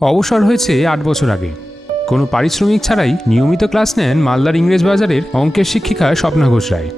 অবসর হয়েছে আট বছর আগে। কোনো পারিশ্রমিক ছাড়াই নিয়মিত ক্লাস নেন মালদার ইংরেজ বাজারের অঙ্কের শিক্ষিকা স্বপ্না ঘোষ রায়।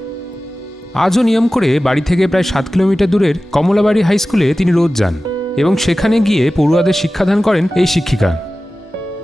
আজও নিয়ম করে বাড়ি থেকে প্রায় সাত কিলোমিটার দূরের কমলাবাড়ি হাই স্কুলে তিনি রোজ যান এবং সেখানে গিয়ে পড়ুয়াদের শিক্ষাদান করেন এই শিক্ষিকা।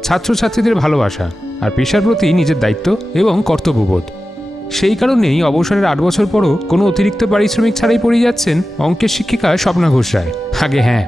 ছাত্রছাত্রীদের ভালোবাসা আর পেশার প্রতি নিজের দায়িত্ব এবং কর্তব্যবোধ। সেই কারণেই অবসরের আট বছর পরও কোনো অতিরিক্ত পারিশ্রমিক ছাড়াই পড়ে যাচ্ছেন অঙ্কের শিক্ষিকা স্বপ্না ঘোষ রায়। আগে হ্যাঁ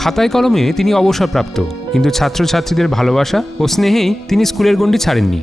খাতায় কলমে তিনি অবসরপ্রাপ্ত, কিন্তু ছাত্রছাত্রীদের ভালোবাসা ও স্নেহেই তিনি স্কুলের গণ্ডি ছাড়েননি।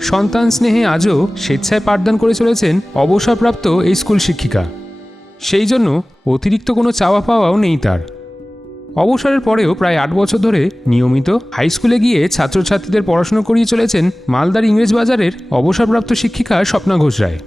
সন্তান স্নেহে আজও স্বেচ্ছায় পাঠদান করে চলেছেন অবসরপ্রাপ্ত এই স্কুল শিক্ষিকা। সেই জন্য অতিরিক্ত কোনো চাওয়া পাওয়াও নেই তার। অবসরের পরেও প্রায় আট বছর ধরে নিয়মিত হাই স্কুলে গিয়ে ছাত্রছাত্রীদের পড়াশোনা করিয়ে চলেছেন মালদার ইংরেজ বাজারের অবসরপ্রাপ্ত শিক্ষিকা স্বপ্না ঘোষ রায়।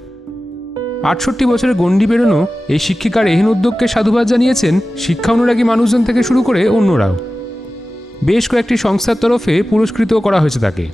আটষট্টি বছরের গণ্ডি বেরোনো এই শিক্ষিকার এহেন উদ্যোগকে সাধুবাদ জানিয়েছেন শিক্ষা অনুরাগী মানুষজন থেকে শুরু করে অন্যরাও। বেশ কয়েকটি সংস্থার তরফে পুরস্কৃতও করা হয়েছে তাকে।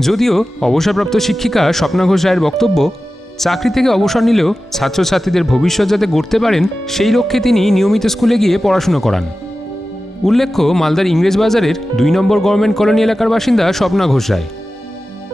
যদিও অবসরপ্রাপ্ত শিক্ষিকা স্বপ্না ঘোষ রায়ের বক্তব্য, চাকরি থেকে অবসর নিলেও ছাত্রছাত্রীদের ভবিষ্যৎ যাতে গড়তে পারেন, সেই লক্ষ্যে তিনি নিয়মিত স্কুলে গিয়ে পড়াশুনো করান। উল্লেখ্য, মালদার ইংরেজ বাজারের দুই নম্বর গভর্নমেন্ট কলোনি এলাকার বাসিন্দা স্বপ্না ঘোষ রায়।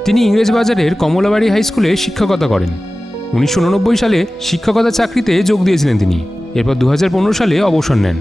তিনি ইংরেজ বাজারের কমলাবাড়ি হাই স্কুলে শিক্ষকতা করেন। উনিশশো উননব্বই সালে শিক্ষকতা চাকরিতে যোগ দিয়েছিলেন তিনি। এরপর দু হাজার পনেরো সালে অবসর নেন।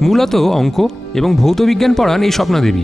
মূলত অঙ্ক এবং ভৌতবিজ্ঞান পড়ান এই স্বপ্না দেবী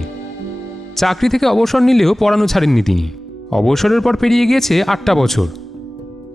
চাকরি থেকে অবসর নিলেও পড়ানো ছাড়েননি তিনি। অবসরের পর পেরিয়ে গিয়েছে আটটা বছর।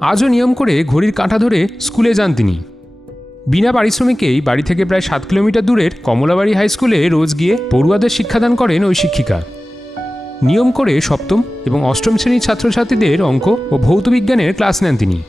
আজও নিয়ম করে ঘড়ির কাঁটা ধরে স্কুলে যান তিনি। বিনা পারিশ্রমিকেই বাড়ি থেকে প্রায় সাত কিলোমিটার দূরের কমলাবাড়ি হাই স্কুলে রোজ গিয়ে পড়ুয়াদের শিক্ষাদান করেন ওই শিক্ষিকা। নিয়ম করে সপ্তম এবং অষ্টম শ্রেণির ছাত্রছাত্রীদের অঙ্ক ও ভৌতবিজ্ঞানের ক্লাস নেন তিনি।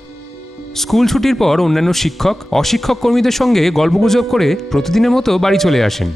স্কুল ছুটির পর অন্যান্য শিক্ষক, অশিক্ষক কর্মীদের সঙ্গে গল্পগুজব করে প্রতিদিনের মতো বাড়ি চলে আসেন।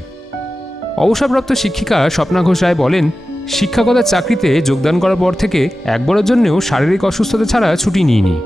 অবসরপ্রাপ্ত শিক্ষিকা স্বপ্না ঘোষ রায় বলেন শিক্ষকতার চাকরিতে যোগদান করার পর থেকে একবারের জন্যও শারীরিক অসুস্থতা ছাড়া ছুটি নিইনি।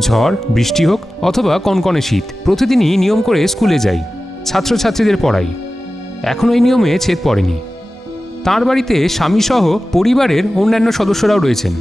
ঝড়, বৃষ্টি হোক অথবা কনকনে শীত, প্রতিদিনই নিয়ম করে স্কুলে যাই। ছাত্রছাত্রীদের পড়াই। এখনও এই নিয়মে ছেদ পড়েনি। তার বাড়িতে স্বামীসহ পরিবারের অন্যান্য সদস্যরাও রয়েছেন।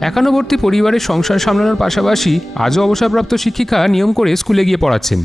একানবর্তী পরিবারের সংসার সামলানোর পাশাপাশি আজও অবসরপ্রাপ্ত শিক্ষিকা নিয়ম করে স্কুলে গিয়ে পড়াচ্ছেন।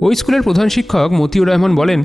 ওই স্কুলের প্রধান শিক্ষক মতিউর রহমান বলেন,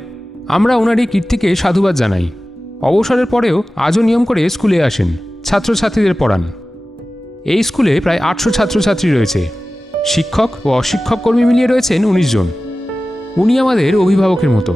আমরা ওনার এই কীর্তিকে সাধুবাদ জানাই। অবসরের পরেও আজও নিয়ম করে স্কুলে আসেন, ছাত্রছাত্রীদের পড়ান। এই স্কুলে প্রায় আটশো ছাত্রছাত্রী রয়েছে। শিক্ষক ও অশিক্ষক কর্মী মিলিয়ে রয়েছেন উনিশ জন। উনি আমাদের অভিভাবকের মতো।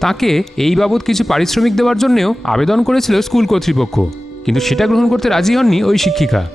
তাকে এই বাবদ কিছু পারিশ্রমিক দেওয়ার জন্যেও আবেদন করেছিল স্কুল কর্তৃপক্ষ। কিন্তু সেটা গ্রহণ করতে রাজি হননি ওই শিক্ষিকা।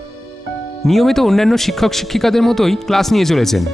নিয়মিত অন্যান্য শিক্ষক শিক্ষিকাদের মতোই ক্লাস নিয়ে চলেছেন।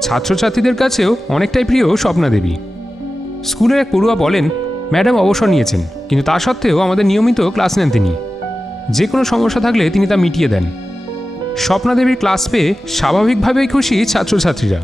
ছাত্রছাত্রীদের কাছেও অনেকটাই প্রিয় স্বপ্না দেবী। স্কুলের এক পড়ুয়া বলেন, ম্যাডাম অবসর নিয়েছেন, কিন্তু তা সত্ত্বেও আমাদের নিয়মিত ক্লাস নেন তিনি। যে কোনো সমস্যা থাকলে তিনি তা মিটিয়ে দেন। স্বপ্না দেবীর ক্লাস পেয়ে স্বাভাবিকভাবেই খুশি ছাত্রছাত্রীরা।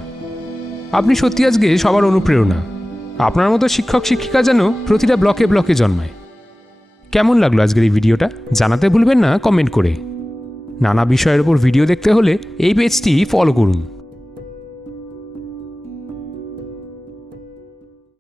আপনি সত্যি আজকে সবার অনুপ্রেরণা। আপনার মতো শিক্ষক শিক্ষিকা যেন প্রতিটা ব্লকে ব্লকে জন্মায়। কেমন লাগল আজকের এই ভিডিওটা? জানাতে ভুলবেন না, কমেন্ট করে। নানা বিষয়ের ওপর ভিডিও দেখতে হলে এই পেজটি ফলো করুন।